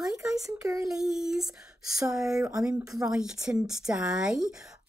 Hi guys and girlies. So I'm in Brighton today.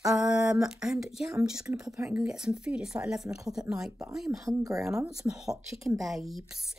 Um, and yeah, I'm just going to pop out and go get some food. It's like 11 o'clock at night, but I am hungry and I want some hot chicken babes.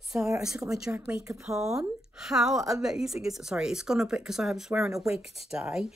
So I still got my drag makeup on. How amazing is it? Sorry, it's gone a bit because I was wearing a wig today.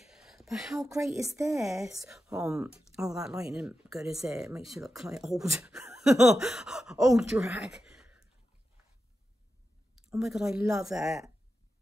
But how great is this? Um, oh, that lighting isn't good, is it? It makes you look like old, old drag. Oh my God, I love it.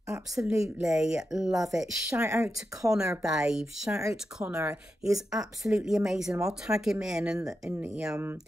Absolutely love it. Shout out to Conor, babe. Shout out to Conor. He is absolutely amazing. I'll tag him in in the, in the um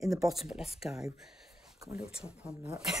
in the bottom. But let's go. Got my little top on. Look.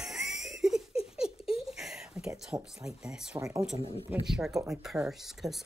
I get tops like this. Right, hold on. Let me make sure I got my purse because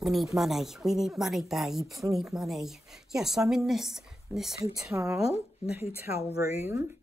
we need money. We need money, babe. We need money. Yes, yeah, so I'm in this in this hotel in the hotel room.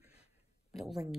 Little ring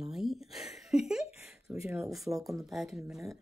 light. So we're doing a little vlog on the bed in a minute.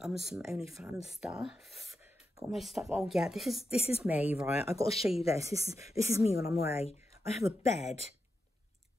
I'm some OnlyFans stuff. Got my stuff. Oh yeah, this is this is me, right? I got to show you this. This is this is me when I'm away. I have a bed.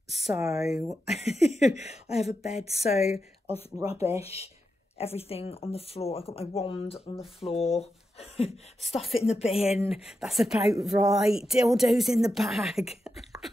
So I have a bed so of rubbish, everything on the floor. I got my wand on the floor. Stuff in the bin. That's about right. Dildos in the bag.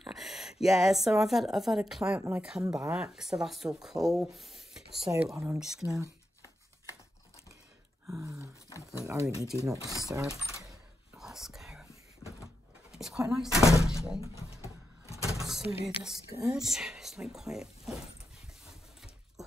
yeah, so I've had I've had a client when I come back, so that's all cool. So on, I'm just gonna. Uh, I really do not disturb. Let's go. It's quite nice actually. So that's good. It's like quite, oh,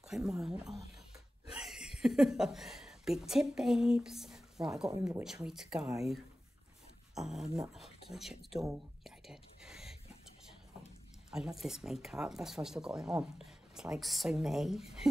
quite mild. Oh look, big tip, babes. Right, I got to remember which way to go. Um, did I check the door? Yeah, I did. Yeah, I did. I love this makeup. That's why I still got it on. It's like so me.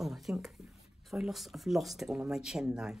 oh, I think if I lost, I've lost it all on my chin though.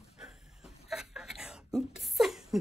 Oops.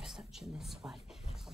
Reception this way.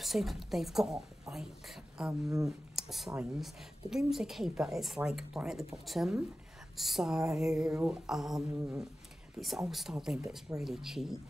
So they've got like um signs. The room's okay, but it's like right at the bottom. So um, it's an old style room, but it's really cheap.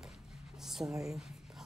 So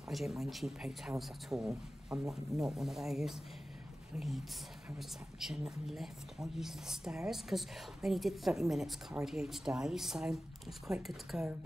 I don't mind cheap hotels at all. I'm not, not one of those needs a reception and lift. I'll use the stairs because I only did 30 minutes cardio today, so it's quite good to go.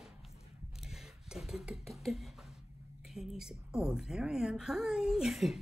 Da, da, da, Can you see? Oh, there I am. Hi.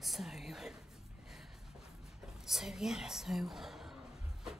so, so yeah, so I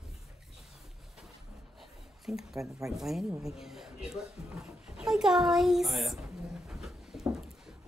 think I'm going the right way anyway. Hi guys.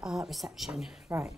Uh, reception, right.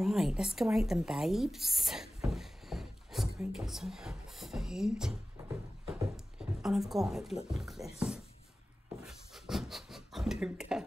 Right, let's go out then, babes. Let's go and get some food. And I've got, look, look at this. I don't care.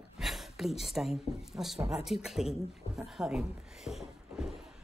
Bleach stain. That's right, I do clean at home.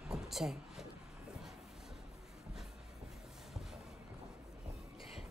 Got to.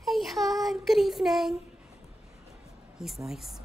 Hey, hon, good evening. He's nice.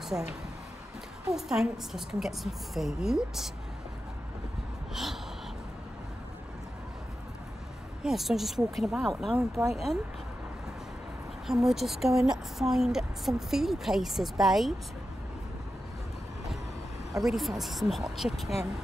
So, oh, thanks. Let's go and get some food. yeah, so I'm just walking about now in Brighton. And we're just going to find some foodie places, babes. I really fancy some hot chicken.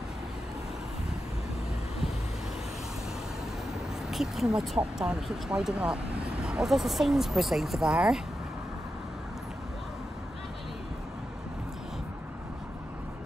I keep putting my top down, it keeps riding up. Oh, there's a Sainsbury's over there.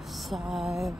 So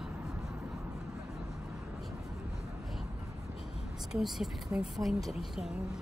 go and see if we can find anything.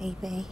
Maybe.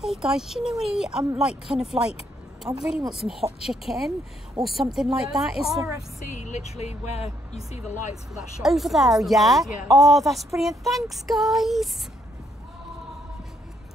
Hey guys, do you know any um like kind of like I really want some hot chicken or something like There's that. Is RFC there... literally where you see the lights for that shop over there? The yeah? Road, yeah. Oh, that's brilliant. Thanks, guys.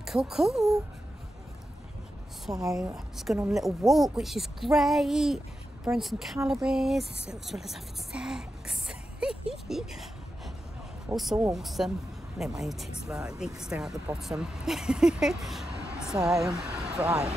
Cool, cool. So it's going on a little walk, which is great burn some calories as well as having sex. also awesome. No, my tits were, they can stay at the bottom. so, right.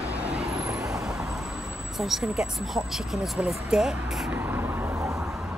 So I'm just going to get some hot chicken as well as dick.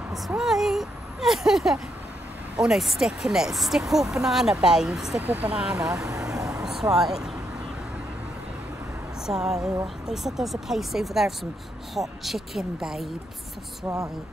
That's right. oh no, stick in it. Stick or banana, babe. Stick or banana. That's right. So they said there's a place over there for some hot chicken, babes. That's right.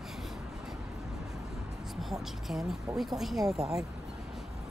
some hot chicken. What we got here though?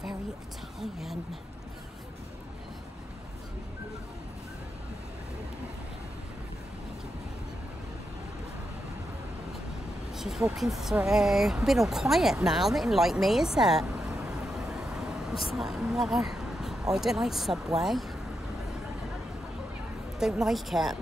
Very Italian. She's walking through. Been all quiet now. They didn't like me, is it? What's that in there? Oh, I don't like Subway. Don't like it.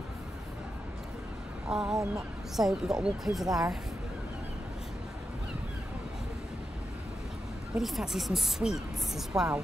Um, so we've got to walk over there. Really fancy some sweets as well.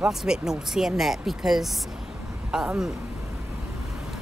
well that's a bit naughty, isn't it? Because, um,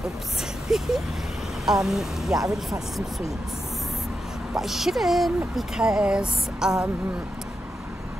oops. um, yeah, I really fancy some sweets. But I shouldn't because, um,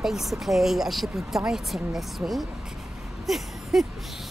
basically I should be dieting this week.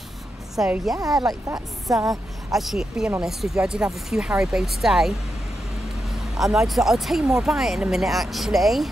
so yeah, like that's, uh, actually being honest with you, I did have a few Haribo today. Um, I, I'll tell you more about it in a minute actually.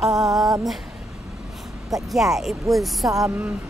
Um, but yeah, it was um,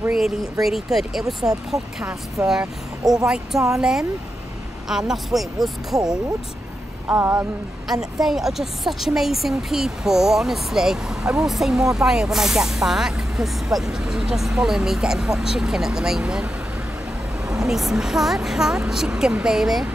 really, really good. It was a podcast for Alright Darling, and that's what it was called. Um, and they are just such amazing people, honestly. I will say more about it when I get back because like, you're just following me getting hot chicken at the moment. I need some hot, hot chicken, baby.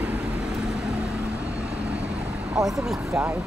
Oh, I think we could go.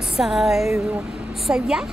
So, so yeah,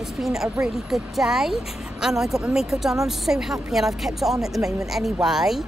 it's been a really good day, and I got my makeup done. I'm so happy, and I've kept it on at the moment anyway.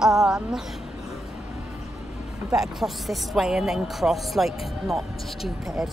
Um, I better cross this way and then cross like not stupid.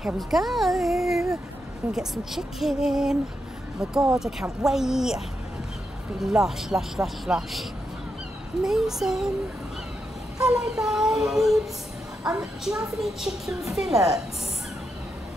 Here we go. We can get some chicken. Oh my god, I can't wait. Be lush, lush, lush, lush. Amazing. Hello, babes. Um, do you have any chicken fillets?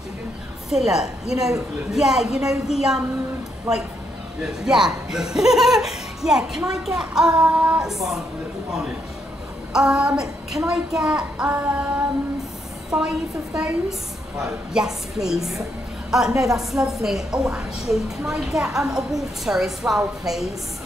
Chicken? Fillet, you know, yeah, you know the um, like, Yeah. yeah, yeah. Can I get uh, two s- pound, the two pound um, can I get um, five of those? Five. Yes, please. Uh, no, that's lovely. Oh, actually, can I get um a water as well, please?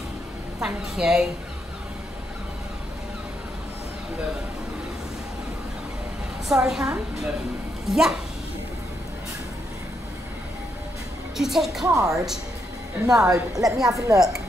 Thank you. Sorry, Han. Yeah. Do you take card? No. Let me have a look.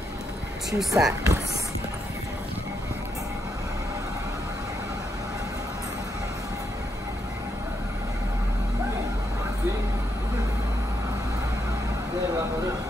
Two secs.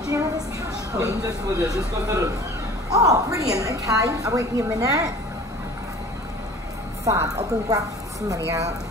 Do you know this cash point? Just for this, just for the Oh, brilliant. Okay, I won't be a minute. Fab. I'll go grab some money out.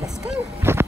Let's go.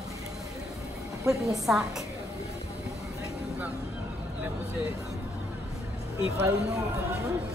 Won't be a sack. Here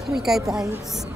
we go, babes.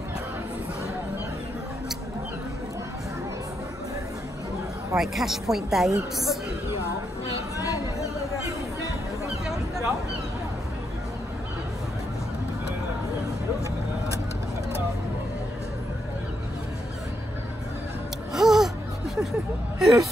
Right, cash point, babes.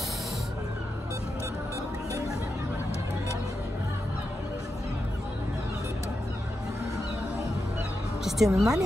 Doing my money.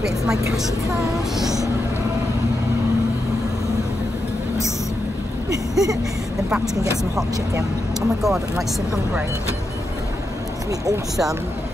Waiting for my cashy cash. then back to get some hot chicken. Oh my god, I'm like so hungry. It's gonna be awesome.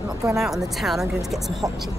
I'm not going out on the town, I'm going to get some hot chicken.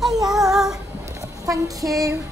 Hiya! Thank you.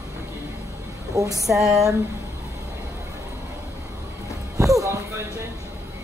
Awesome.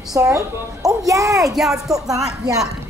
Sorry? Oh yeah, yeah, I've got that, yeah.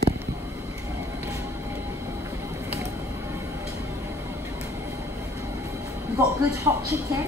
Got good hot chicken?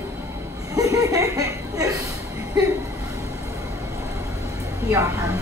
Here I am.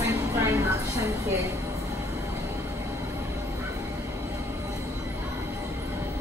Thank you very much, thank you.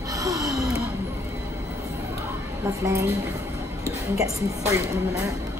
Lovely. And get some fruit in a minute.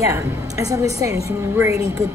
yeah, as I was saying, it's been really good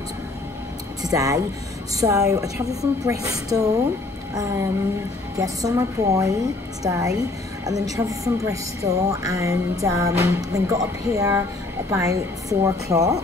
today. So I travelled from Bristol. Um, yes, saw my boy today, and then travelled from Bristol, and um, then got up here about four o'clock.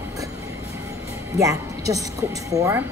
Yeah, just cooked four.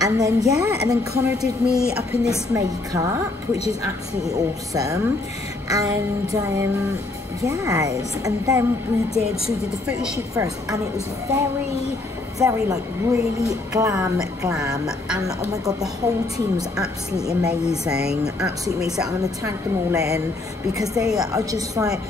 And then yeah, and then Conor did me up in this makeup, which is absolutely awesome. And um, yes, and then we did. So we did the photo shoot first, and it was very, very like really glam, glam. And oh my god, the whole team was absolutely amazing, absolutely amazing. I'm gonna tag them all in because they are just like.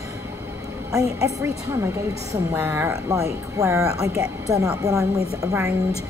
I, every time I go to somewhere like where I get done up when I'm with around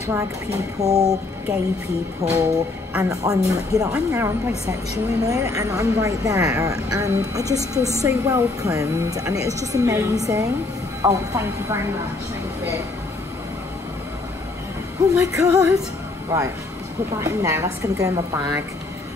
drag people, gay people, and I'm, you know, I'm there, I'm bisexual, you know, and I'm right there, and I just feel so welcomed, and it was just amazing. Oh, thank you very much, thank you. Oh my God. Right, let's put that in there, that's gonna go in my bag.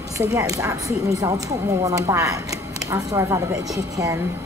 So yeah, it was absolutely amazing. I'll talk more when I'm back, after I've had a bit of chicken.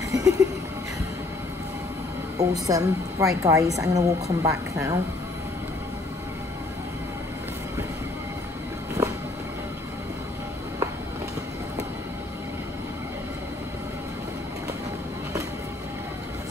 awesome. Right guys, I'm gonna walk on back now.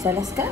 So let's go.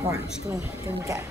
Right, I'm just gonna, gonna get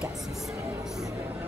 get some space.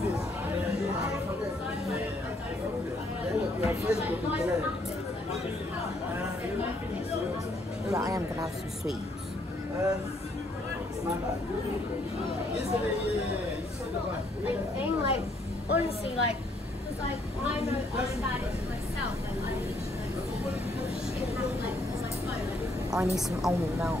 Didn't, some almond milk.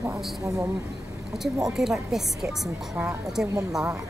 What else do I want? I didn't want to go like biscuits and crap. I didn't want that.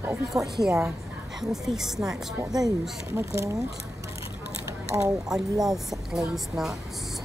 What have we got here? Healthy snacks. What are those? Oh my god. Oh, I love glazed nuts.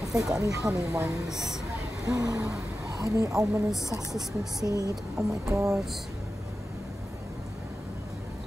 Have they got any honey ones? Honey almond and sesame seed. Oh my god.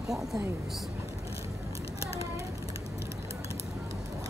What are those?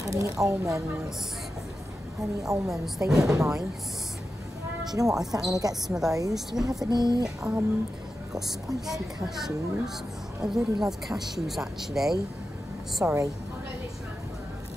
Honey almonds. Honey almonds. They look nice. Do you know what? I think I'm going to get some of those. Do they have any, um, got spicy cashews. I really love cashews actually. Sorry.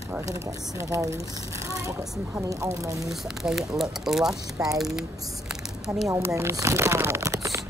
I'm going to get some of those. I'll get some honey almonds. They look lush, babes. Honey almonds without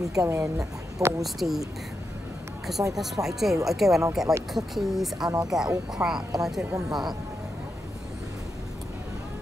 me going balls deep. Because that's what I do. I go and I'll get like cookies and I'll get all crap and I don't want that.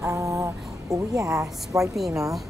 Uh, oh yes, Ribena.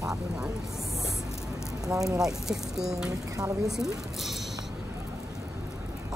That'd be nice. And they're only like 15 calories each.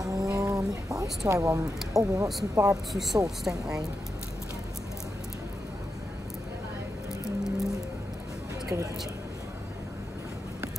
Um, what else do I want? Oh, we want some barbecue sauce, don't we? Mm, let's go with the chi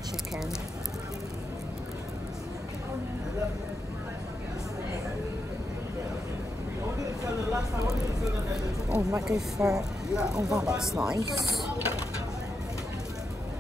chicken. Oh, might go for. Oh, that looks nice.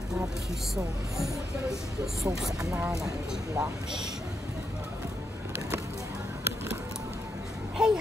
Barbecue sauce. Sauce and marinade. Lush.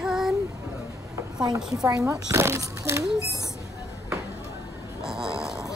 Hey, hun. Thank you very much. Please. Uh,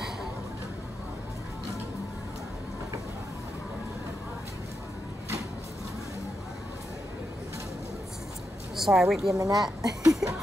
sorry, I won't be a minute.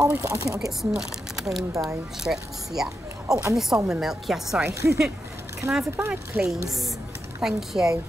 Oh, we've got, I think I'll get some rainbow strips. Yeah. Oh, and this almond milk. Yeah, sorry. Can I have a bag, please? Thank you.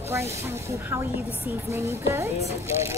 Is great, thank you. How are you this evening? You good?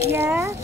Yeah?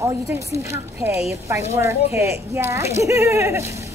Oh, you don't seem happy about work it. Yeah?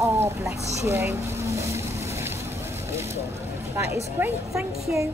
Oh, bless you. That is great, thank you.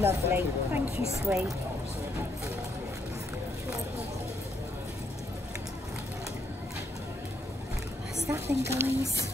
Lovely. Thank you, sweet. That then, guys.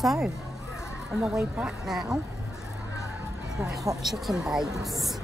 So, on my way back now, my hot chicken babes.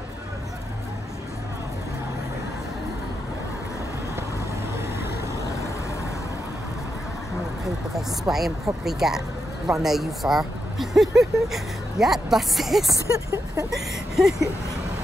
People this way and probably get run over. yeah, buses. yeah,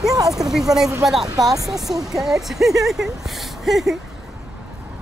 I was going to be run over by that bus. That's all good.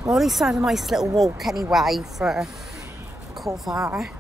well, at least I had a nice little walk anyway for Corvara.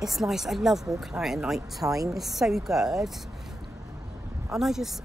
It's nice. I love walking out at night time. It's so good. And I just,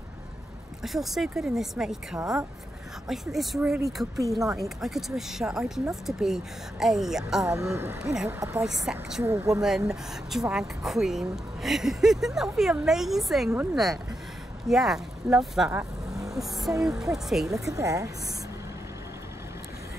I feel so good in this makeup. I think this really could be like, I could do a show. I'd love to be a, um, you know, a bisexual woman drag queen. that would be amazing, wouldn't it? Yeah, love that. It's so pretty. Look at this.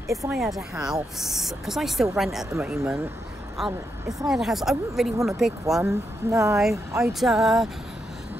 If I had a house, because I still rent at the moment, um, if I had a house, I wouldn't really want a big one. No, I'd, uh,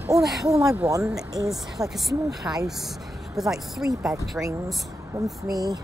all, all I want is like a small house with like three bedrooms, one for me,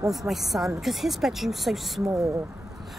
one for my son, because his bedroom's so small.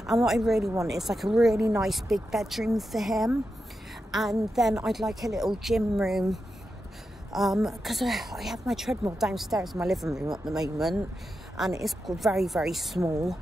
And what I really want is like a really nice big bedroom for him. And then I'd like a little gym room because I, I have my treadmill downstairs in my living room at the moment and it's very, very small.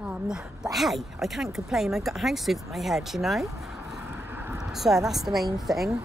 Um, but hey, I can't complain. I've got a house over my head, you know? So that's the main thing.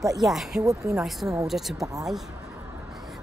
But yeah, it would be nice in order to buy.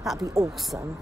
That'd be awesome.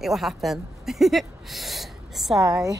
It will happen. so,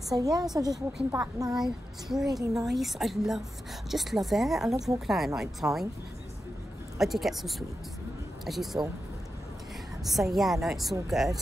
so yeah, so I'm just walking back now. It's really nice. I love, I just love it. I love walking out at night time. I did get some sweets, as you saw. So yeah, no, it's all good.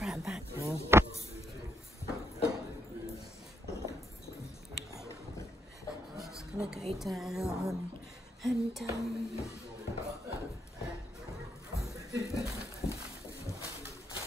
right, I'm back now. Just gonna go down and. Um,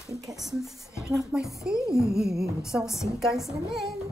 and get some food, have my food. So I'll see you guys in a minute.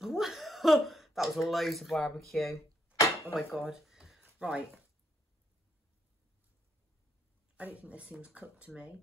that was loads of barbecue. Oh my god. Right. I don't think this seems cooked to me.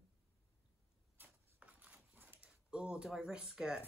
Oh, do I risk it?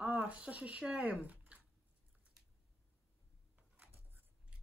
Ah, such a shame.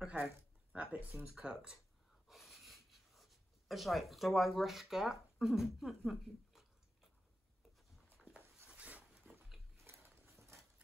Okay, that bit seems cooked. It's like, do I risk it?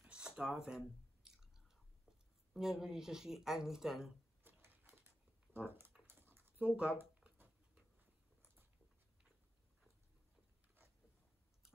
Starving. Nobody just eat anything. All good.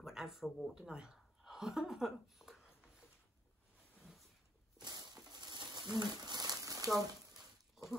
Went out for a walk, didn't I? mm. So,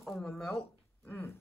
on my milk. Mm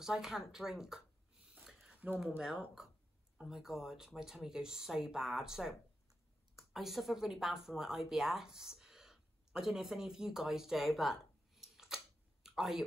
because I can't drink normal milk. Oh my God, my tummy goes so bad. So I suffer really bad from my IBS. I don't know if any of you guys do, but I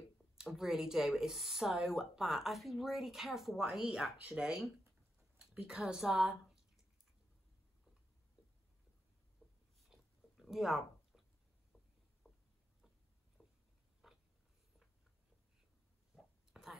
really do. It's so bad. I've been really careful what I eat actually because, uh, yeah,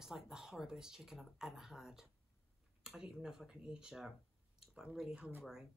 That's like the horriblest chicken I've ever had. I don't even know if I can eat it, but I'm really hungry.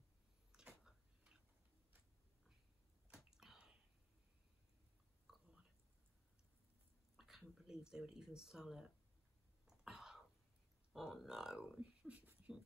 God, I can't believe they would even sell it. Oh no.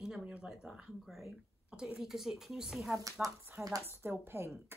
You know when you're like that hungry. I don't know if you can see it. Can you see how that's how that's still pink?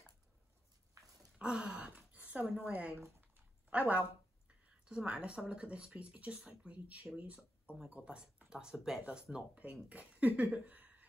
Ah, so annoying. Oh well. Doesn't matter. Let's have a look at this piece. It's just like really chewy. So, oh my god, that's that's a bit that's not pink.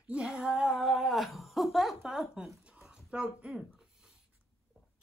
yeah. so, mm.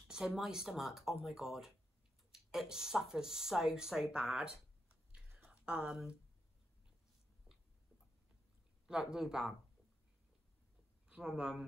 so my stomach, oh my god, it suffers so so bad. Um, like really bad. From um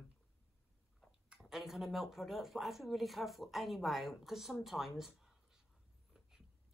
any kind of milk products, but I have to be really careful anyway because sometimes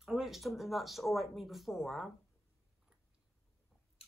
I eat something that's alright me before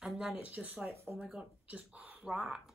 and then it's just like oh my god just crap.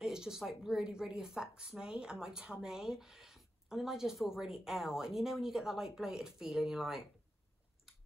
It's just like really really affects me and my tummy and then I just feel really ill. And you know when you get that like bloated feeling you're like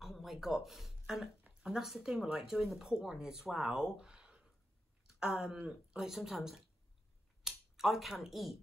oh my god. And and that's the thing with like doing the porn as well. Um like sometimes I can eat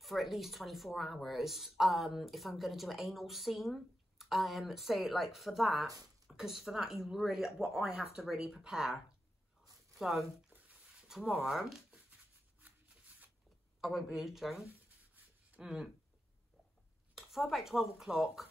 for at least 24 hours um if I'm going to do an anal scene. Um so like for that because for that you really what I have to really prepare. So tomorrow I won't be eating. Mm. For about 12 o'clock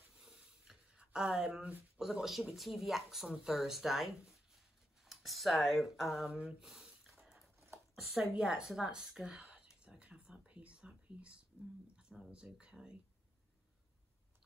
um was I got to shoot with TVX on Thursday. So um so yeah so that's good I can have that piece that piece. Mm, I think that was okay.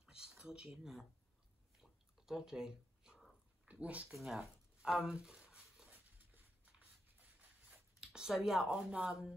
It's just dodgy isn't it? Dodgy. Risking it. Um so yeah on um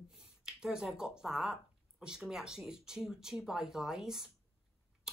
thursday i've got that which is gonna be actually it's two two by guys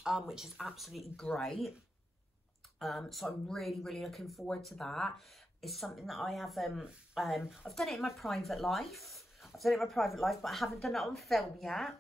um which is absolutely great um so i'm really really looking forward to that it's something that i have um um i've done it in my private life i've done it in my private life but i haven't done it on film yet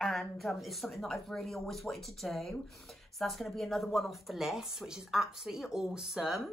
and um, it's something that I've really always wanted to do. So that's going to be another one off the list, which is absolutely awesome.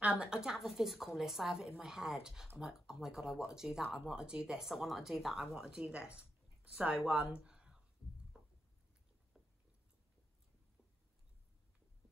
Um, I don't have a physical list, I have it in my head. I'm like, oh my God, I want to do that, I want to do this, I want to do that, I want to do this. So, um,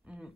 mm,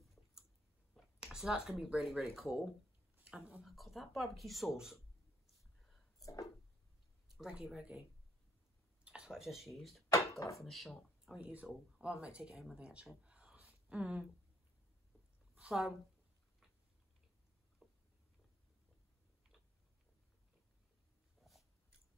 so that's going to be really, really cool. Um, oh my God, that barbecue sauce. Reggie, reggae. That's what I've just used. Got it from the shop. I won't use it all. Oh, I might take it home with me actually. Mm. So,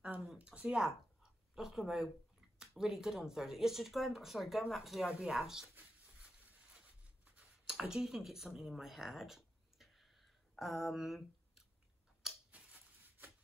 um, so yeah, that's gonna be really good on Thursday. Yes, just going sorry, going back to the IBS. I do think it's something in my head. Um,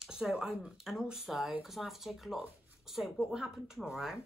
so I'm, and also because I have to take a lot of so what will happen tomorrow,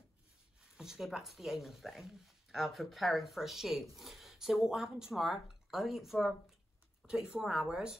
let's go back to the anal thing, uh, preparing for a shoot. So what will happen tomorrow, I'll eat for 24 hours.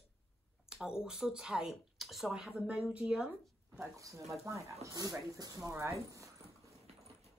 I'll also take, so I have a Imodium, I got some in my bag actually, ready for tomorrow.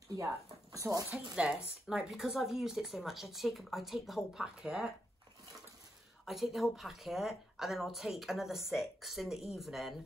Yeah, so I'll take this. like because I've used it so much, I take I take the whole packet. I take the whole packet, and then I'll take another six in the evening.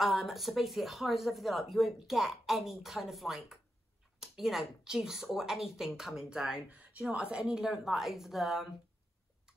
Um, so basically it hardens everything up. You won't get any kind of like, you know, juice or anything coming down. Do you know what? I've only learned that over the,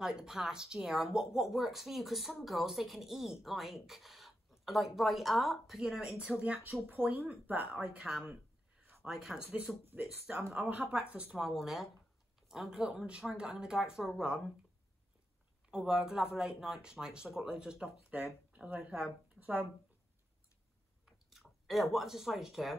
like the past year and what, what works for you. Because some girls, they can eat like, like right up, you know, until the actual point. But I can't. I can't. So this will, it's, um, I'll have breakfast tomorrow morning. I'm, going to try and get, I'm going to go out for a run. Although I'm going to have a late night tonight, so I've got loads of stuff to do, as I said. So, yeah, what I've decided to,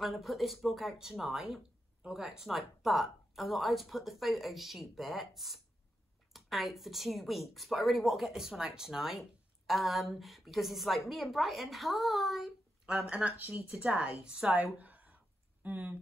I'm going to put this blog out tonight. Go out tonight, but I'm not going to put the photo shoot bits out for two weeks, but I really want to get this one out tonight um, because it's like me and Brighton, hi, um, and actually today. So, mm,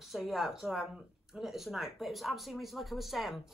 so yeah, so um, I'll get this one out, but it was absolutely amazing, like I was saying.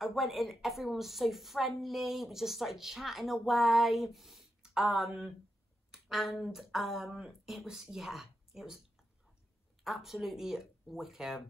I went in, everyone was so friendly. We just started chatting away. Um, and um, it was, yeah, it was absolutely wicked.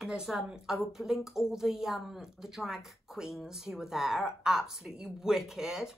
And there's, um, I will link all the, um, the drag queens who were there. Absolutely wicked.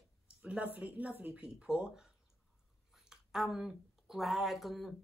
Lovely, lovely people. Um, Greg and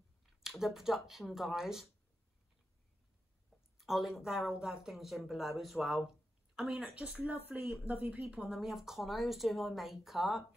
the production guys I'll link their all their things in below as well. I mean, just lovely, lovely people. And then we have Conor who's doing my makeup.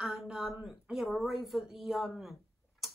And um, yeah, we're over at the um,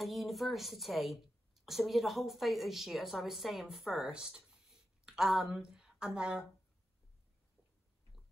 university. So we did a whole photo shoot, as I was saying first. Um, and then,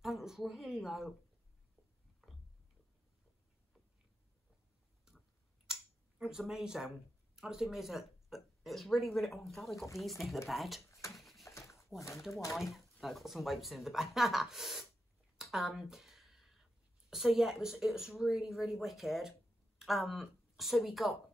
and it was really like, it was amazing. Absolutely amazing. It was really, really, oh, I'm glad I got these near the bed. Oh, I wonder why. I've got some wipes in the bed. um, so yeah, it was, it was really, really wicked. Um, so we got,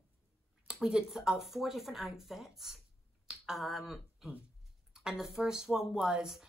we did uh, four different outfits. Um, and the first one was,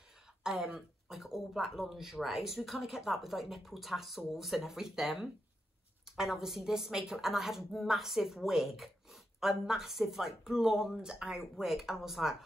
um, like all black lingerie. So we kind of kept that with like nipple tassels and everything. And obviously this makeup, and I had a massive wig a massive like blonde out wig and I was like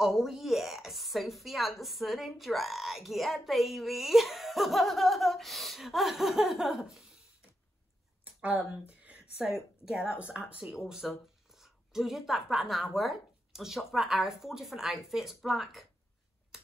oh yeah Sophie Anderson in drag yeah baby um so yeah that was absolutely awesome. So we did that for about an hour I shot for an hour four different outfits black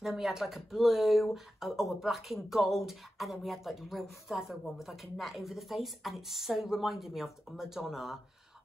then we had like a blue, oh, a black and gold, and then we had like the real feather one with like a net over the face, and it so reminded me of Madonna.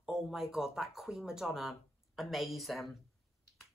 Oh my god that queen madonna amazing.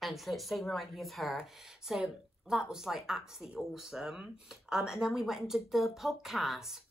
And so it so reminded me of her. So that was like absolutely awesome. Um and then we went and did the podcast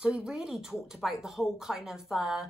so he really talked about the whole kind of uh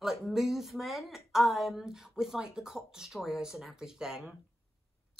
like movement um with like the cock destroyers and everything.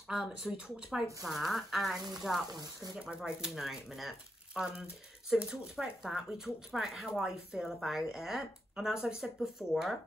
Um so we talked about that and uh oh, i'm just gonna get my ribena out a minute. Um so we talked about that. We talked about how i feel about it. And as i've said before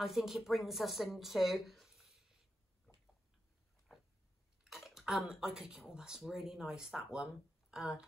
I think it brings us into um I could oh that's really nice that one. Uh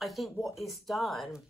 I think what is done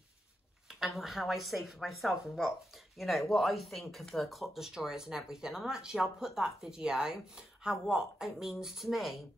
and how I say for myself and what you know what I think of the cock destroyers and everything and actually I'll put that video how what it means to me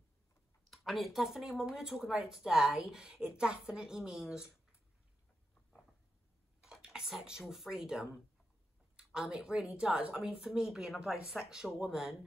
and it definitely when we were talking about it today it definitely means sexual freedom. Um, it really does. I mean, for me, being a bisexual woman,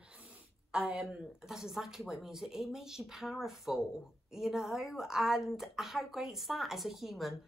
um, that's exactly what it means. It, it makes you powerful, you know? And how great's that as a human?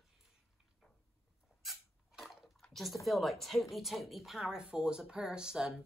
Just to feel like totally, totally powerful as a person.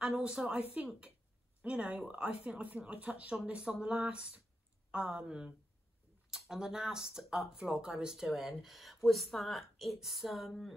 And also, I think, you know, I think I think I touched on this on the last um on the last uh, vlog I was doing was that it's um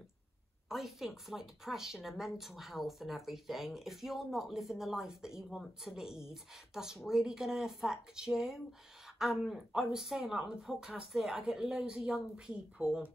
I think for like depression and mental health and everything, if you're not living the life that you want to lead, that's really going to affect you. Um, I was saying like on the podcast there, I get loads of young people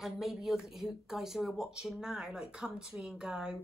and maybe you who guys who are watching now, like come to me and go,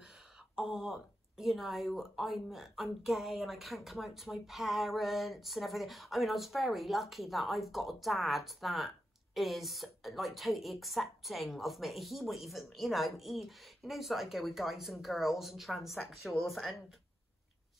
oh, you know, I'm I'm gay and I can't come out to my parents and everything. I mean, I was very lucky that I've got a dad that is like totally accepting of me. He won't even, you know, he he knows that I go with guys and girls and transsexuals and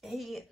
he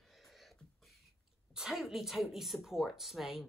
totally, totally supports me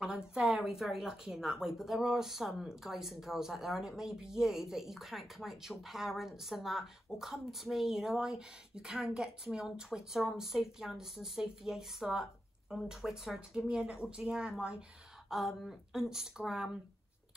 and I'm very, very lucky in that way. But there are some guys and girls out there, and it may be you, that you can't come out to your parents and that will come to me. You know, I you can get to me on Twitter. I'm Sophie Anderson, Sophie Aslut on Twitter to give me a little DM. My um, Instagram,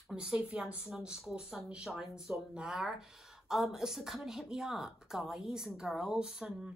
I'm Sophie Anderson underscore sunshines on there. Um, so come and hit me up, guys and girls, and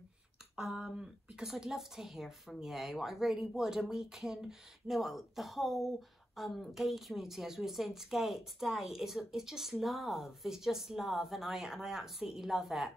um, because I'd love to hear from you. I really would. And we can, you know, the whole um, gay community, as we were saying today, today is it's just love. It's just love, and I and I absolutely love it.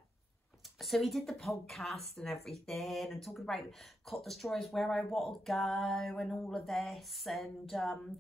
So he did the podcast and everything, and talking about cock destroyers where I want to go, and all of this, and um,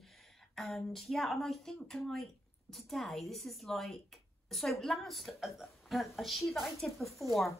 and yeah, and I think like today, this is like so last uh, a shoot that I did before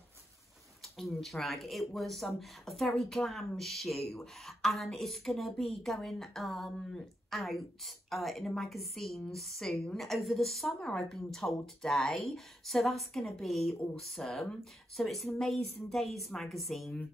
in drag it was um a very glam shoe and it's gonna be going um out uh, in a magazine soon over the summer I've been told today so that's gonna be awesome so it's an amazing days magazine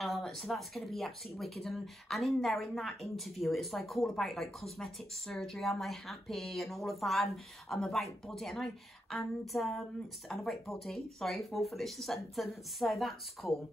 Um, so that's going to be absolutely wicked. And and in there, in that interview, it's like all about like cosmetic surgery. Am I happy and all of that? And I'm about body and I and um and about body. Sorry, we'll finish the sentence. So that's cool.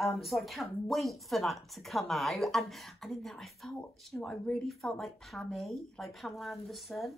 Um, so I can't wait for that to come out. And and in that, I felt, you know, I really felt like Pammy, like Pamela Anderson.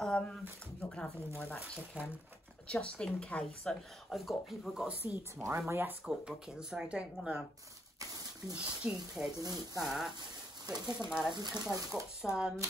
Um, I'm not gonna have any more of that chicken just in case. So I've got people I've got to see tomorrow, and my escort booking, so I don't want to be stupid and eat that. But it doesn't matter because I've got some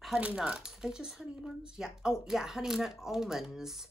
honey nuts. Are they just honey ones? Yeah. Oh, yeah, honey nut almonds.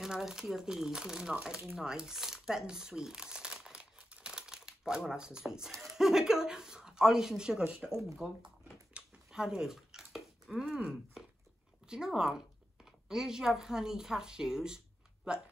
Gonna have a few of these. These are not very nice. Better than sweets. But I want to have some sweets. I'll eat some sugar. Oh my god. You? Mmm. Do you know what? I usually have honey cashews, but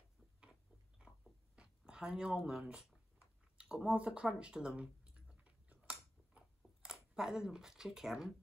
honey almonds got more of a crunch to them. Better than chicken.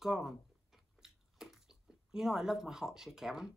Gone. You know I love my hot chicken.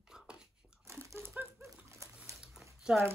so,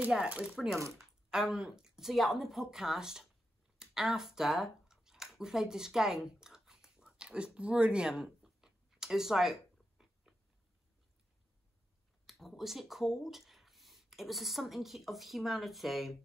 so yeah, it was brilliant. Um, so yeah, on the podcast, after we played this game, it was brilliant. It was like, what was it called? It was something of humanity.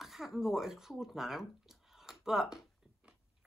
I can't remember what it's called now, but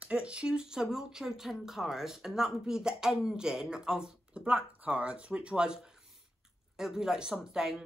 it choose. So we all chose ten cards, and that would be the ending of the black cards, which was it would be like something.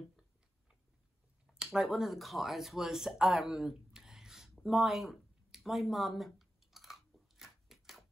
Like one of the cards was um my my mum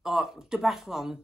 Oh, the best one.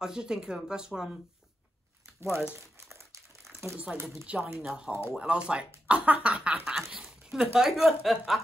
I was just thinking the best one was, it was like the vagina hole. And I was like, no.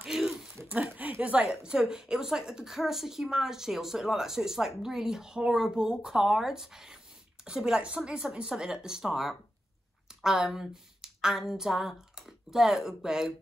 it was like, so it was like the curse of humanity or something like that. So it's like really horrible cards. So it'd be like something, something, something at the start. Um, and uh, there would be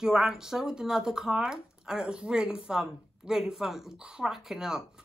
your answer with another card. And it was really fun really fun, cracking up.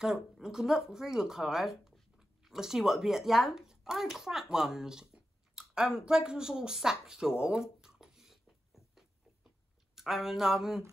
So you can look through your card, let's see what would be at the end. I crack ones. Um, Greg was all sexual. And, um,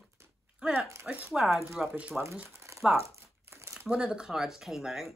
yeah, I swear I had rubbish ones. But, one of the cards came out.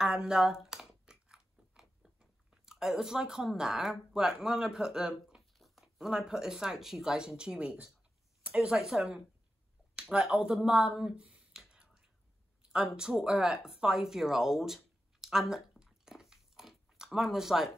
And, uh, it was like on there, like when I put the, when I put this out to you guys in two weeks, it was like some like, oh, the mum um, taught her five-year-old, and mum was like,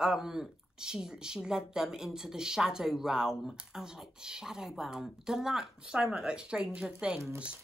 um, she she led them into the shadow realm. I was like, the shadow realm? Doesn't that sound like, like Stranger Things?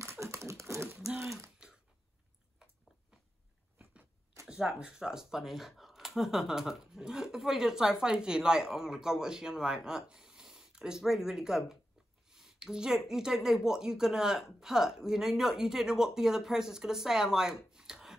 so that was that was funny. it's really just so funny, like, oh my god, what's she on about? It's really, really good. You don't you don't know what you're gonna put you know not you don't know what the other person's gonna say. I'm like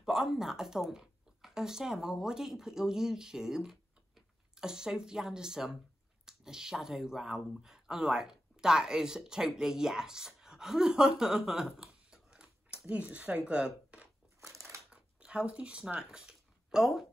but on that i thought oh sam well why don't you put your youtube as sophie anderson the shadow realm? I'm like that is totally yes. These are so good. Healthy snacks oh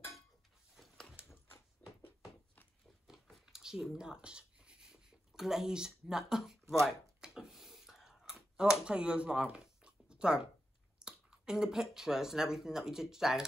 see nuts glazed nut right I want to tell you as well. So, in the pictures and everything that we did today,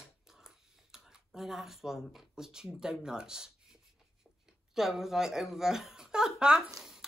my last one was two donuts. So it was like over.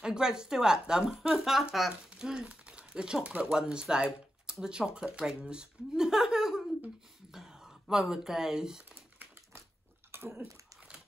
and Greg still at them. the chocolate ones though. The chocolate rings. Were glazed.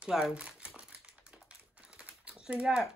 So, so yeah.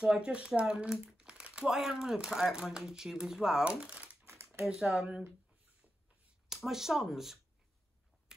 So I just, um, what I am going to put out on YouTube as well is um my songs.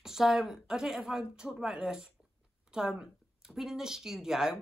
So, I don't know if I talked about this. So, um, been in the studio. Oh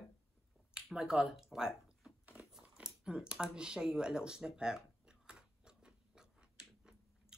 my God, right. I'll just show you a little snippet.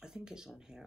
I think it's on here.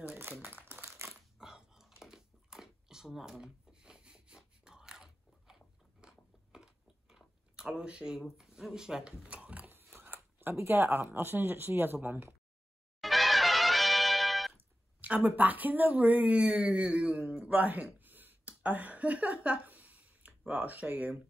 No, it isn't It's on that one. I will show you. Let me show. Let me get it. I'll send it to the other one. And we're back in the room. Right. right, I'll show you.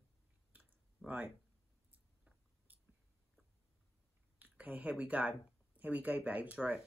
Right. Okay, here we go. Here we go, babes. Right.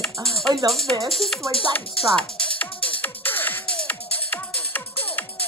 I love this. This is my dance track.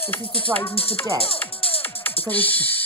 This is the Driving for Debt. So it's-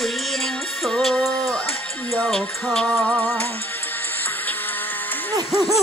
Waiting for your call.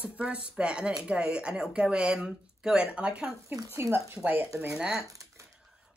That's the first bit, and then it go and it'll go in, go in, and I can't give too much away at the minute.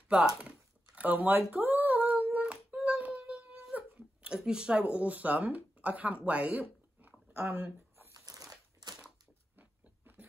But oh my god, it'd be so awesome! I can't wait. Um.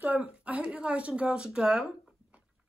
So I hope you guys and girls go.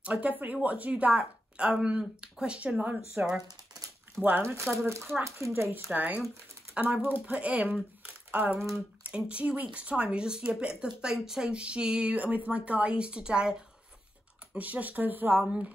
I definitely want to do that um question answer one because I've had a cracking day today, and I will put in um in two weeks time you just see a bit of the photo shoot and with my guys today it's just because um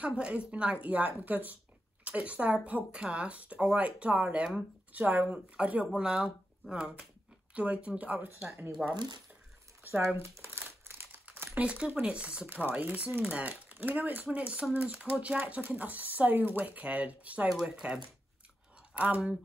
can't put anything out yet because it's their podcast. Alright Darling. So i don't want to you know, do anything to upset anyone. So it's good when it's a surprise isn't it? You know it's when it's someone's project. I think that's so wicked. So wicked. Um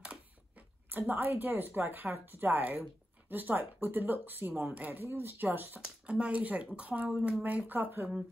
and the ideas Greg had today, just like with the looks he wanted, he was just amazing. And colouring and makeup and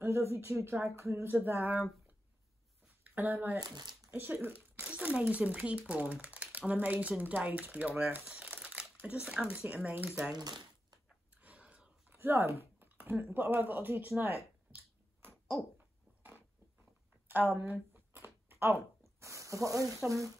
I love you two drag queens are there. And I'm like, it's just, amazing people. An amazing day, to be honest. It's just absolutely amazing. So, what have I got to do tonight? Oh. Um. Oh. I've got some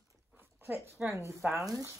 clips for OnlyFans.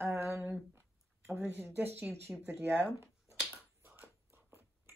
Um, obviously this YouTube video.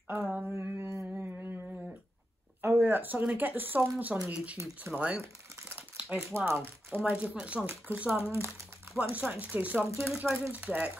Um, oh yeah, so I'm going to get the songs on YouTube tonight as well. All my different songs. Because um, what I'm starting to do, so I'm doing the driving deck.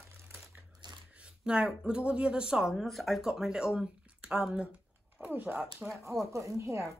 Now, with all the other songs, I've got my little, um, what was it actually? Oh, I've got in here.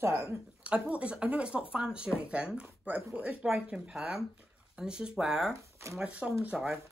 So, I bought this, I know it's not fancy or anything, but I bought this writing pen, and this is where my songs are.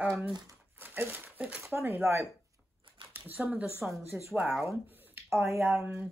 Um, it's, it's funny, like, some of the songs as well, I, um,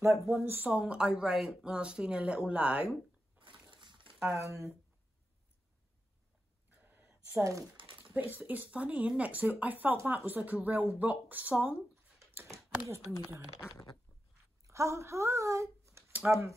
like one song I wrote when I was feeling a little low, um, so, but it's, it's funny, isn't it? So I felt that was like a real rock song. Let me just bring you down. Hi, hi. Um,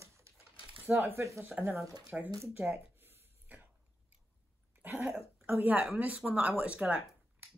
so I've written this, and then I've got Driving the Deck. oh yeah, and this one that I wanted to go like,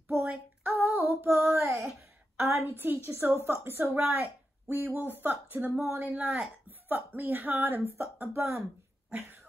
boy, oh boy, I'm your teacher, so fuck me so right. We will fuck to the morning light. Fuck me hard and fuck my bum.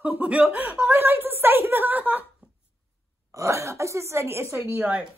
oh, I like to say that. I just only, it's only like,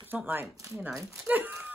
it's not like, you know.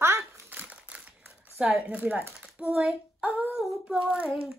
so, and it'll be like, boy, oh boy.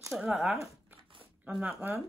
Something like that. On that one.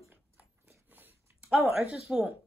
Oh, I just thought,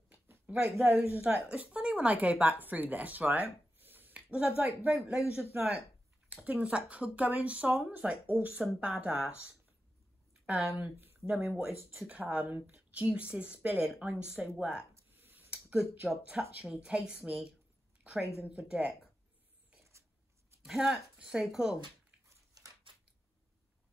wrote those, was like, it's funny when I go back through this, right? Because I've like wrote loads of like, things that could go in songs, like awesome badass. Um, knowing what is to come, juices spilling, I'm so wet. Good job, touch me, taste me, craving for dick. So cool.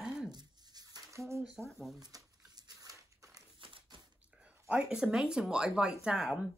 Oh, what was that one? I, it's amazing what I write down.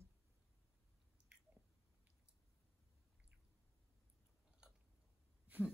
Hmm.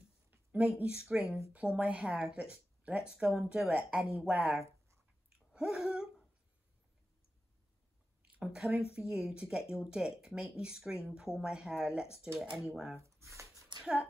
Make me scream, pull my hair, let's let's go and do it anywhere. I'm coming for you to get your dick. Make me scream, pull my hair. Let's do it anywhere. Ha.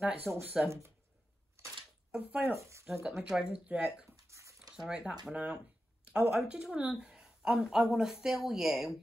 That's awesome. Oh. I've got my driver's deck. So I write that one out. Oh, I did want to, um, I want to fill you.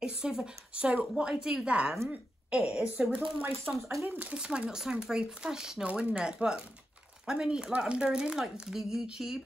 It's so, so what I do then is, so with all my songs, I know this might not sound very professional, isn't it? But I'm only, like, I'm learning, like, do YouTube.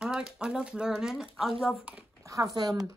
I, I love learning. I love having um,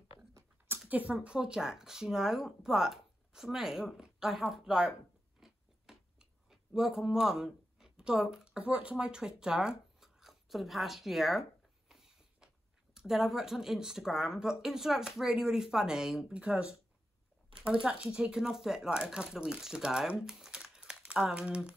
different projects, you know? But for me, I have to, like, work on one. So I've worked on my Twitter for the past year. Then I've worked on Instagram, but Instagram's really, really funny because I was actually taken off it like a couple of weeks ago. Um,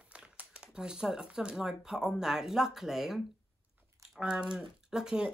by so something I put on there. Luckily, um, luckily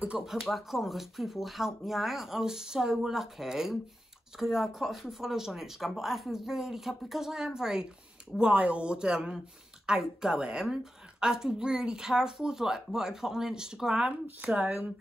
it got put back on because people helped me out. I was so lucky. It's because I have quite a few followers on Instagram, but I have to be really careful because I am very wild and outgoing. I have to be really careful with like what I put on Instagram. So,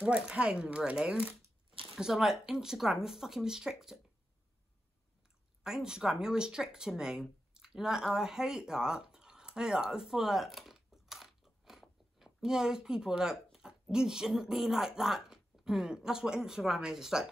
right pain really. Because I'm like, Instagram, you're fucking restricted. Instagram, you're restricting me. You know, I hate that. I hate that. I feel like, you know, there's people like, you shouldn't be like that. That's what Instagram is. It's like,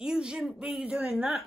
you shouldn't be doing that.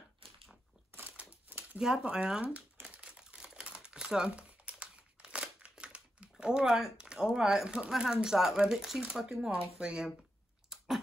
Yeah, but I am. So, all right, all right. I put my hands up. I'm a bit too fucking wild for you.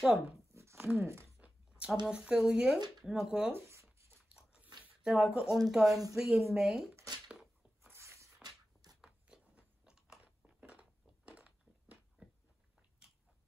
so, mm, I'm gonna fill you, my girl. Then I've got ongoing being me.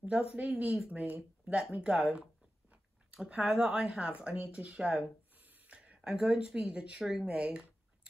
Lovely, leave me. Let me go. The power that I have, I need to show. I'm going to be the true me.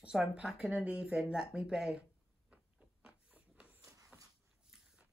So I'm packing and leaving. Let me be.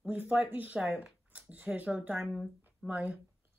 We fight, we shout. Tears roll down my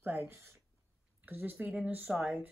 face. Because this feeling inside.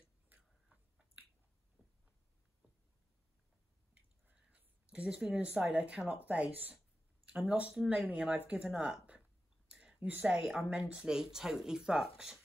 Because this feeling inside I cannot face. I'm lost and lonely and I've given up. You say I'm mentally totally fucked.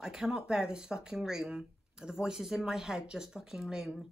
I cannot bear this fucking room. The voices in my head just fucking loom.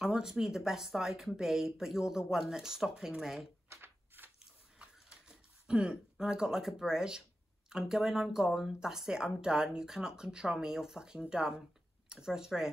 I want to be the best that I can be, but you're the one that's stopping me. and I got like a bridge. I'm going, I'm gone. That's it, I'm done. You cannot control me. You're fucking dumb. Verse 3.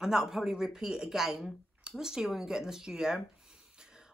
And that'll probably repeat again. We'll see when we get in the studio.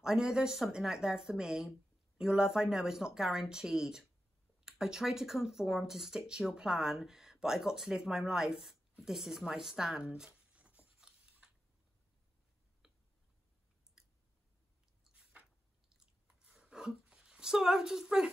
I know there's something out there for me. Your love, I know, is not guaranteed. I try to conform to stick to your plan, but I got to live my life. This is my stand. So I've just been...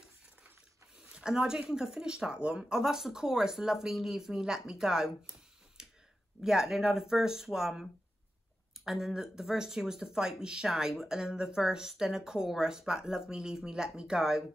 And I don't think I finished that one. Oh, that's the chorus. The lovely leave me, let me go. Yeah, then the first one. And then the, the verse two was the fight we shy. And then the verse, then a chorus, but love me, leave me, let me go.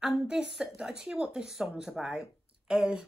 And this, I tell you what this song's about is,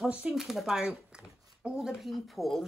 I was thinking about all the people,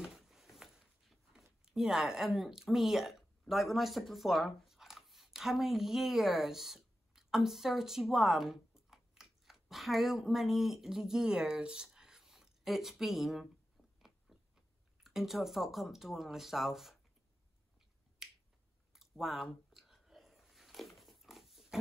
you know, um, me, like when I said before, how many years, I'm 31, how many years it's been until I felt comfortable in myself. Wow.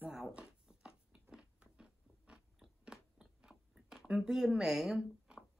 wow. And being me,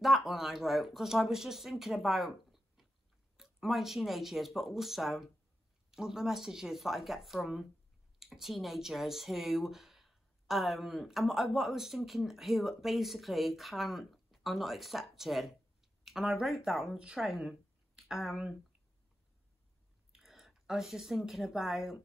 that one I wrote because I was just thinking about my teenage years, but also all the messages that I get from teenagers who, um, and what I, what I was thinking, who basically can't, are not accepted. And I wrote that on the train. Um, I was just thinking about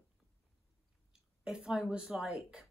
if I was like,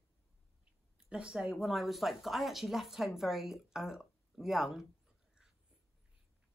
let's say when I was like, I actually left home very uh, young.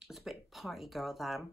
I was a bit party girl then.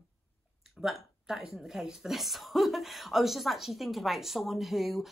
But that isn't the case for this one. I was just actually thinking about someone who,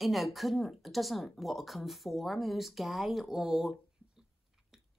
you know, couldn't, doesn't want to conform, who's gay or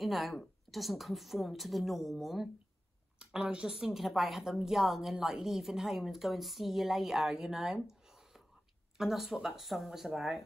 you know, doesn't conform to the normal. And I was just thinking about how I'm young and like leaving home and going see you later, you know? And that's what that song was about.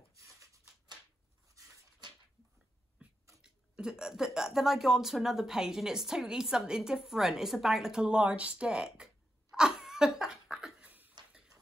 Th- th- Then I go on to another page and it's totally something different. It's about like a large stick.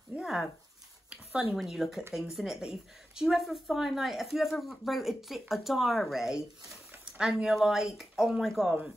yeah. Funny when you look at things, isn't it? That you do you ever find like have you ever wrote a, a diary and you're like, oh my god,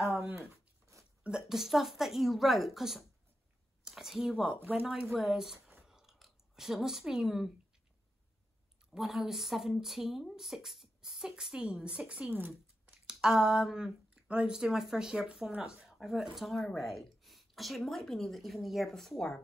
um, the, the stuff that you wrote because I tell you what, when I was so it must have been when I was 17, 16, 16, 16. Um, when I was doing my first year performing arts, I wrote a diary. Actually, it might have been even, the year before.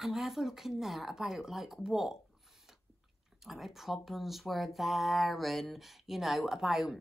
And I have a look in there about like what like my problems were there and, you know, about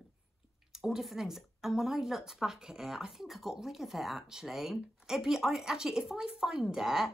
all different things. And when I looked back at it, I think I got rid of it actually. It'd be, I actually, if I find it,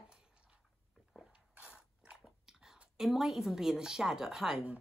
it might even be in the shed at home.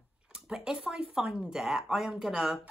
But if I find it, I am gonna,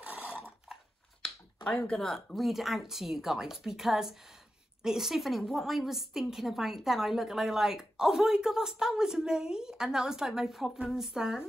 I am gonna read it out to you guys because it's so funny. What I was thinking about then, I look and I like, oh my god, that's that was me, and that was like my problems then.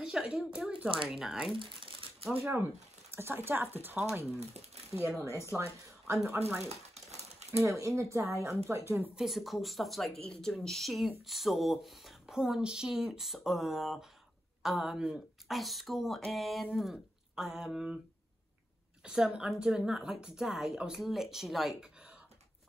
Actually, I don't do a diary now. I don't. It's like I don't have the time. Being honest, like I'm, I'm like you know, in the day, I'm like doing physical stuff, like either doing shoots or porn shoots or um, escorting. Um, so I'm doing that. Like today, I was literally like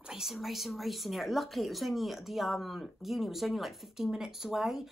racing, racing, racing here. Luckily, it was only the um uni was only like 15 minutes away,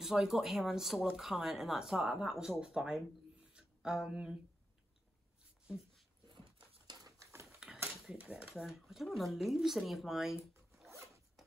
so I got here and saw a client, and that's that. That was all fine. Um, a, I don't want to lose any of my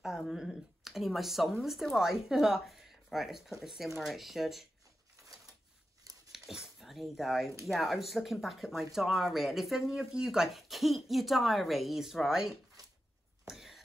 um any of my songs, do I? right, let's put this in where it should. Funny though. Yeah, I was looking back at my diary, and if any of you guys keep your diaries, right?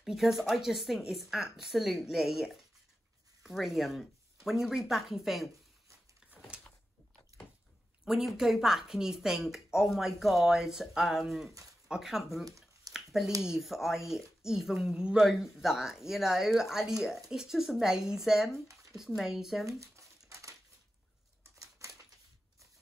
Because I just think it's absolutely brilliant. When you read back and you think, when you go back and you think, oh my god, um, I can't be believe I even wrote that, you know, and it's just amazing. It's amazing.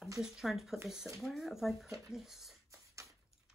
I'm just trying to put this, where have I put this?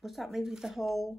Was that maybe the whole,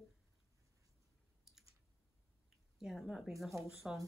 yeah, that might have been the whole song.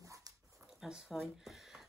That's fine.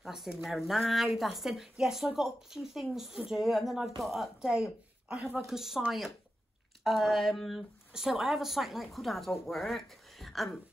That's in there now. That's in. Yes, yeah, so I've got a few things to do, and then I've got update. I have like a site. Um, so I have a site like called Adult Work. Um,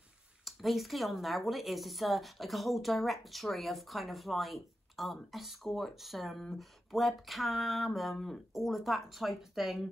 basically on there, what it is, it's a like a whole directory of kind of like um escorts and webcam and all of that type of thing.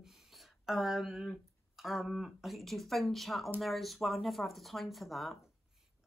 Um, um, I think do phone chat on there as well. I never have the time for that.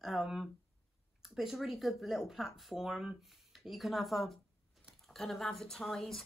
Um, but it's a really good little platform. You can have a kind of advertise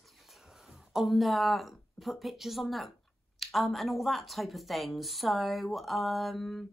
on there, put pictures on there, um, and all that type of thing. So, um,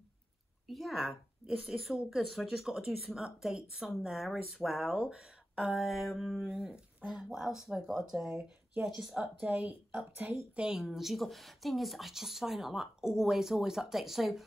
yeah, it's, it's all good. So I just got to do some updates on there as well. Um, uh, what else have I got to do? Yeah, just update, update things. You got, thing is, I just find I'm like always, always update. So,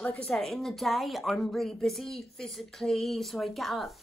like I said, in the day, I'm really busy physically. So I get up,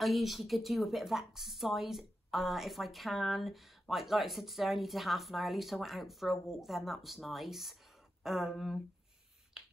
I usually could do a bit of exercise uh, if I can. Like, like I said today, I needed half an hour. At least I went out for a walk then. That was nice. Um,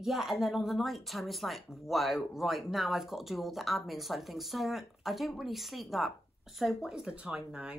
yeah, and then on the night time, it's like, whoa, right, now I've got to do all the admin side of things. So I don't really sleep that. So what is the time now?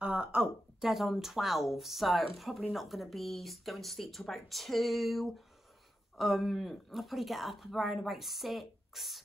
Uh, oh, dead on 12. So I'm probably not going to be going to sleep till about 2. Um, I'll probably get up around about 6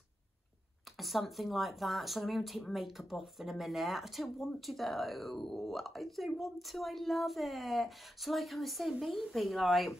something like that. So I'm going to take my makeup off in a minute. I don't want to though. I don't want to. I love it. So like I was saying, maybe like,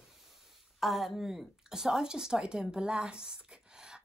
um, so I've just started doing burlesque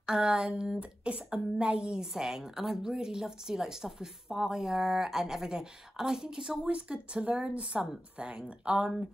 and it's amazing. And I really love to do like stuff with fire and everything. And I think it's always good to learn something on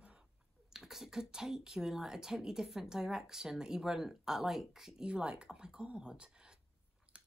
because it could take you in like a totally different direction that you weren't uh, like you like oh my god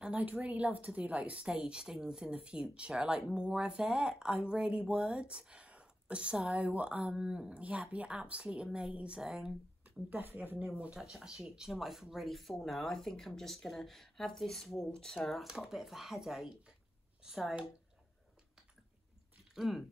and I'd really love to do like stage things in the future, like more of it. I really would. so um yeah be absolutely amazing I'm definitely having no more touch actually do you know what? I feel really full now. I think I'm just gonna have this water. I've got a bit of a headache so mm,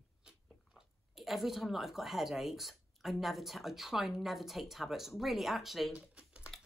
every time that I've got headaches I never I try and never take tablets. Really actually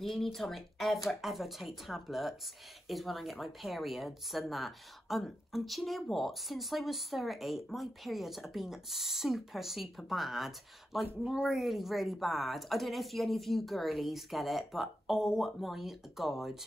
the only time I ever, ever take tablets is when I get my periods and that. Um, and do you know what? Since I was 30, my periods have been super, super bad. Like, really, really bad. I don't know if you, any of you girlies get it, but oh my God.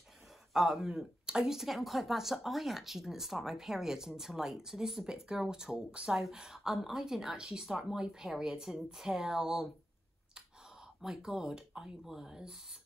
Um, I used to get them quite bad, so I actually didn't start my periods until late. So this is a bit of girl talk. So um, I didn't actually start my periods until, my God, I was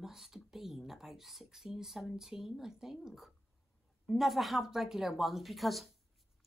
must have been about 16, 17, I think. Never had regular ones because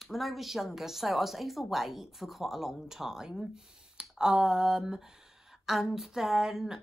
when I was younger, so I was overweight for quite a long time. Um, and then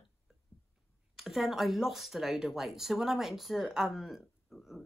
then I lost a load of weight. So when I went into um,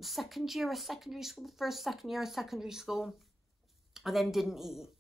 second year of secondary school, first second year of secondary school, I then didn't eat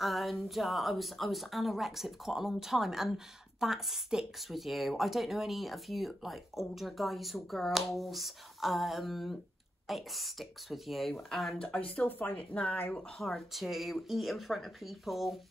and uh, I was I was anorexic for quite a long time and that sticks with you. I don't know any of you like older guys or girls. Um, it sticks with you and I still find it now hard to eat in front of people.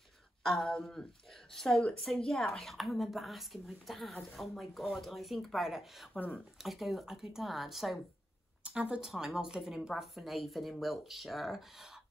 Um, so, so yeah, I, I remember asking my dad, oh my God, I think about it when I go, I go, dad, so at the time I was living in Bradford Avon in Wiltshire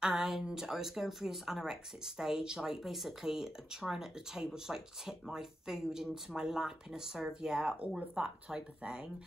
and I was going through this anorexic stage, like basically trying at the table to like tip my food into my lap in a serviette, all of that type of thing.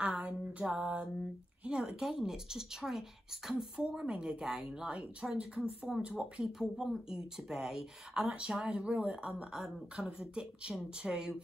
And, um, you know, again, it's just trying, it's conforming again, like trying to conform to what people want you to be. And actually, I had a real um, um kind of addiction to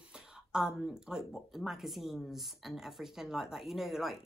um like what magazines and everything like that, you know, like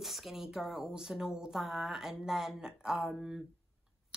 with skinny girls and all that and then um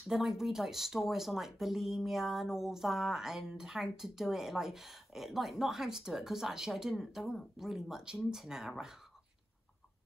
then I read like stories on like bulimia and all that and how to do it like it, like not how to do it because actually I didn't there wasn't really much internet around.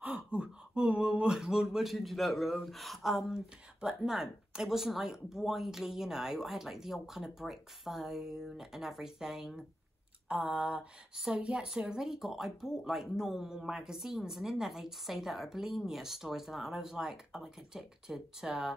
Oh, oh, oh, wasn't much internet around. Um but no it wasn't like widely you know I had like the old kind of brick phone and everything uh so yeah so i already got i bought like normal magazines and in there they'd say that are bulimia stories and that and i was like I'm like addicted to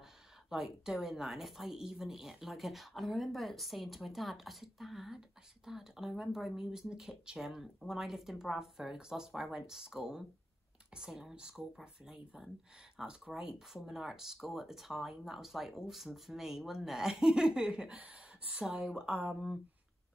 like doing that and if i even eat like and i remember saying to my dad i said dad i said dad and i remember him he was in the kitchen when i lived in bradford because that's where i went to school St Laurence School, Bradford Avon. That was great, performing arts school at the time. That was like awesome for me, wasn't it? so, um,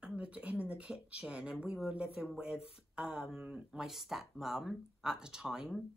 and with him in the kitchen and we were living with um, my stepmom at the time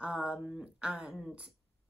um, and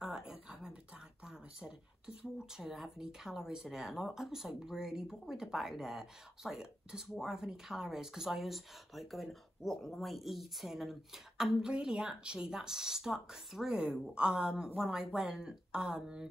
uh, I remember dad, dad, I said, does water have any calories in it? And I, I, was like really worried about it. I was like, does water have any calories? Because I was like going, what am I eating? And and really actually that stuck through um, when I went um,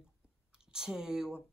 to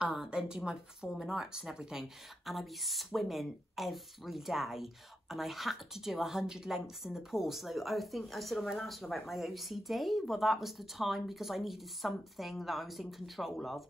uh, then do my performing arts and everything. And I'd be swimming every day. And I had to do 100 lengths in the pool. So I think I said on my last one about my OCD. Well, that was the time because I needed something that I was in control of.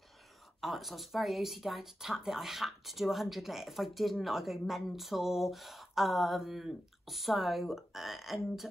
Uh, so I was very OCD. I had to tap that. I had to do 100 lengths. If I didn't, I'd go mental. Um, so, uh, and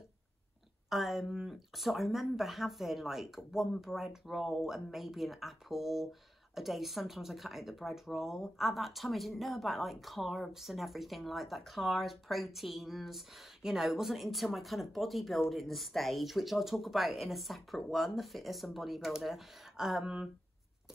um, so I remember having like one bread roll and maybe an apple a day. Sometimes I cut out the bread roll. At that time, I didn't know about like carbs and everything like that. Carbs, proteins, you know, it wasn't until my kind of bodybuilding stage, which I'll talk about in a separate one, the fitness and bodybuilder. Um,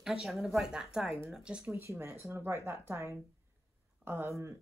actually, I'm going to write that down. Just give me two minutes. I'm going to write that down. Um,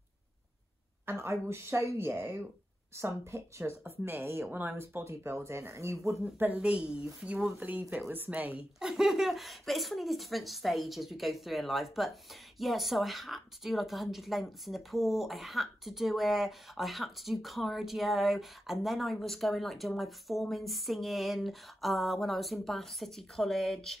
and I will show you some pictures of me when I was bodybuilding and you wouldn't believe, you wouldn't believe it was me. but it's funny, these different stages we go through in life. But yeah, so I had to do like 100 lengths in the pool. I had to do it. I had to do cardio. And then I was going like doing my performing, singing uh, when I was in Bath City College.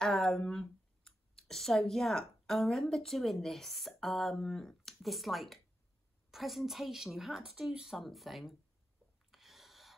Um, so yeah, I remember doing this, um, this like presentation, you had to do something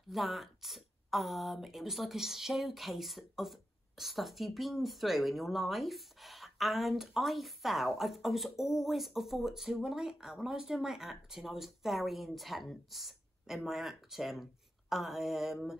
that um, it was like a showcase of stuff you've been through in your life and I felt I, I was always avoid. So when I when I was doing my acting, I was very intense in my acting, um,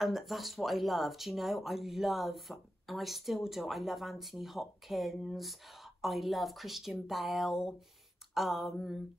and that's what I loved. You know, I love, and I still do. I love Anthony Hopkins. I love Christian Bale. Um,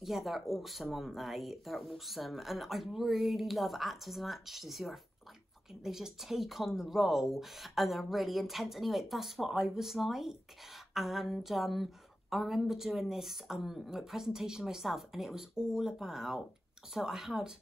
yeah, they're awesome, aren't they? They're awesome, and I really love actors and actresses who are like fucking. They just take on the role, and they're really intense. Anyway, that's what I was like, and um, I remember doing this um presentation myself, and it was all about. So I had.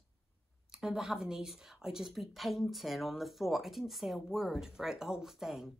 I remember having these. I'd just be painting on the floor. I didn't say a word throughout the whole thing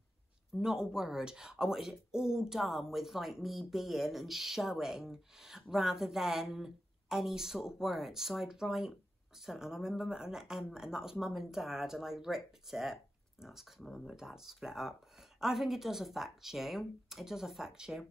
not a word. I wanted it all done with like me being and showing rather than any sort of words. So I'd write something. I remember an M and that was mum and dad and I ripped it. That's because mum and dad split up. I think it does affect you. It does affect you.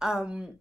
Um,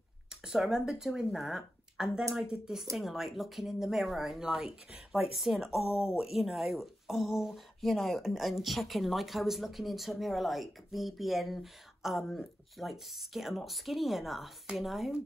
so I remember doing that and then I did this thing like looking in the mirror and like like seeing oh you know oh you know and, and checking like I was looking into a mirror like me being um like skin not skinny enough you know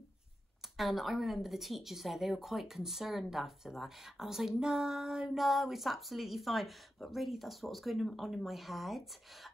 and I remember the teachers there, they were quite concerned after that. I was like, no, no, it's absolutely fine. But really, that's what was going on in my head.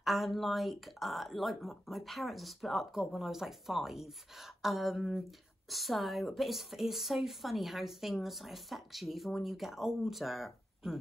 And like, uh, like my, my parents are split up, God, when I was like five. Um, so, but it's, it's so funny how things like, affect you even when you get older.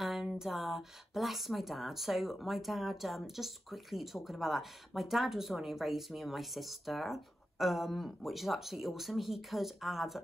and uh, bless my dad. So my dad, um, just quickly talking about that, my dad was the one who raised me and my sister, um, which is absolutely awesome. He could have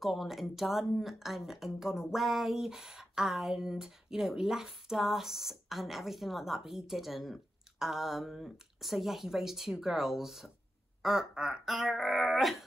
gone and done and, and gone away and, you know, left us and everything like that, but he didn't. Um, so yeah, he raised two girls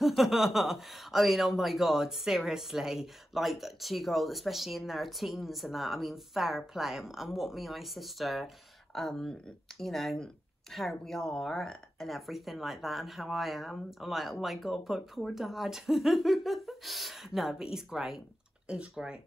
I mean, oh my God, seriously, like two girls, especially in their teens and that, I mean, fair play. And what me and my sister, um, you know, how we are and everything like that and how I am. I'm like, oh my God, poor, poor dad. no, but he's great. He's great.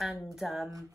And, um,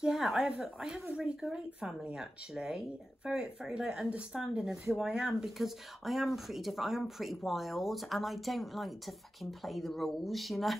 yeah, I have a, I have a really great family actually. Very very like understanding of who I am because I am pretty different. I am pretty wild and I don't like to fucking play the rules, you know.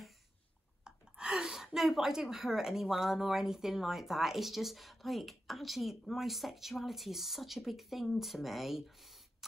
no, but I don't hurt anyone or anything like that. It's just like actually my sexuality is such a big thing to me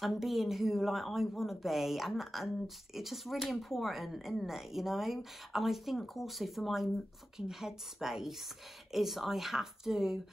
and being who like I want to be and and it's just really important isn't it you know? And I think also for my fucking headspace is I have to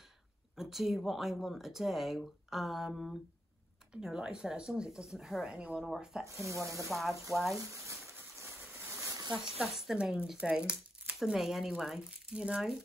do what I want to do um you know like I said as long as it doesn't hurt anyone or affect anyone in a bad way. That's that's the main thing for me anyway you know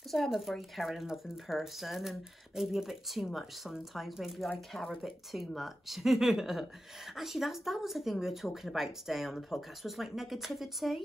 because I am a very caring and loving person and maybe a bit too much sometimes. Maybe I care a bit too much. Actually, that's that was the thing we were talking about today on the podcast was like negativity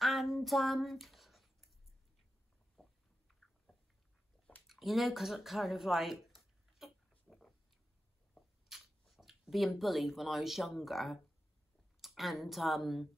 and um you know because kind of like being bullied when I was younger and um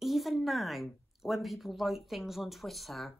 even now when people write things on Twitter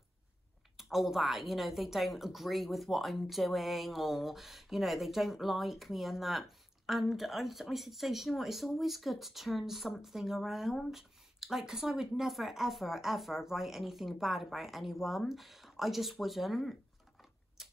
all that you know they don't agree with what i'm doing or you know they don't like me and that. And i, I said so you know what? It's always good to turn something around. Like because i would never ever ever write anything bad about anyone. I just wouldn't.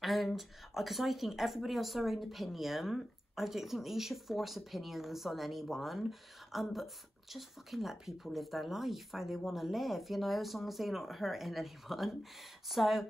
And because I think everybody has their own opinion. I don't think that you should force opinions on anyone. Um but just fucking let people live their life how they want to live, you know, as long as they're not hurting anyone. So that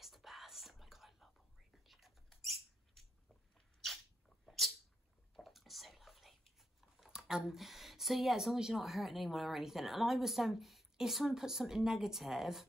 is the best. Oh my god, I love orange. It's so lovely. Um, so yeah, as long as you're not hurting anyone or anything. And I was um, if someone puts something negative,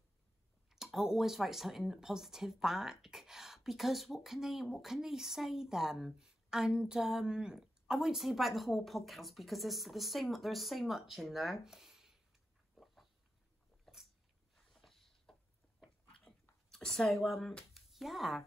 I'll always write something positive back because what can they what can they say then? And um I won't say about the whole podcast because there's there's so much there's so much in there. So um yeah,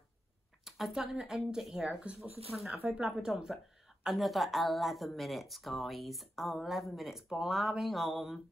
I think I'm gonna end it here because what's the time now? I've blabbered on for another 11 minutes, guys. 11 minutes blabbing on.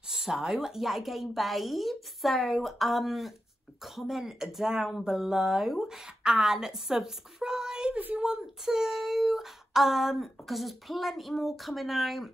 So, yeah, again, babe. So, um, comment down below and subscribe if you want to. Um, because there's plenty more coming out.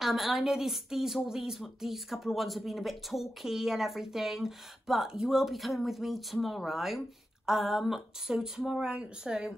Um, and I know these, these, all these, these couple of ones have been a bit talky and everything, but you will be coming with me tomorrow. Um, so tomorrow, so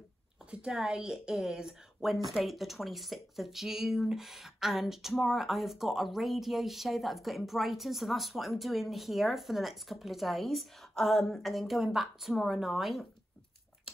today is Wednesday, the 26th of June. And tomorrow I have got a radio show that I've got in Brighton. So that's what I'm doing here for the next couple of days. Um, and then going back tomorrow night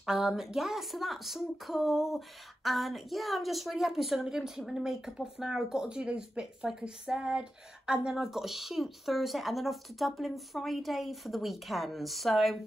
um yeah so that's all cool and yeah i'm just really happy. So i'm gonna take my makeup off now. I've got to do those bits like i said. And then i've got a shoot thursday and then off to dublin friday for the weekend. So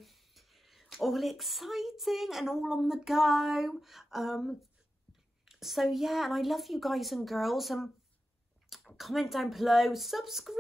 all exciting and all on the go. Um so yeah and i love you guys and girls. And comment down below. Subscribe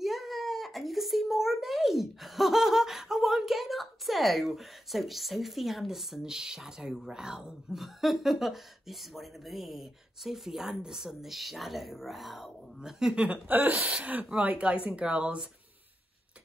yeah and you can see more of me and what I'm getting up to. So Sophie Anderson's Shadow Realm. this is what it'll be. Sophie Anderson, the Shadow Realm. right, guys and girls.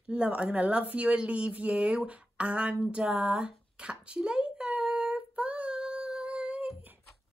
Love. I'm gonna love you and leave you, and uh, catch you later.